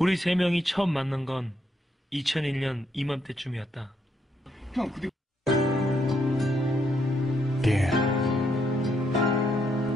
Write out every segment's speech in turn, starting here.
우리 세 명이 처음 만난 건 2001년 이맘때쯤이었다. 형, 그때... Yeah.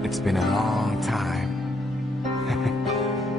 It's been a long time.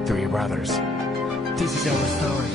Three brothers. This is our story.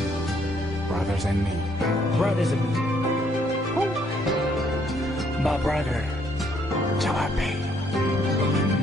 Brothers and me. Brothers and me. Woo. My brother. 저와 베이.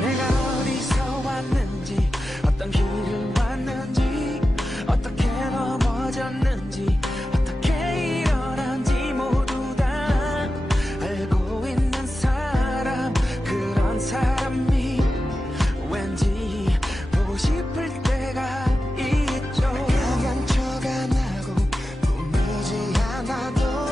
내가 어디서 왔는지 어떤 힘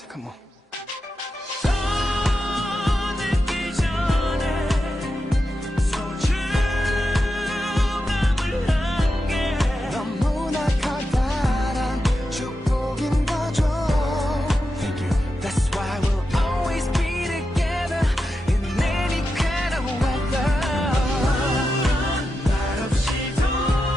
Come on.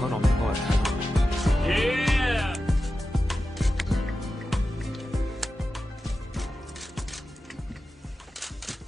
건 없는 것 같아요. Yeah.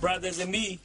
Brothers and me.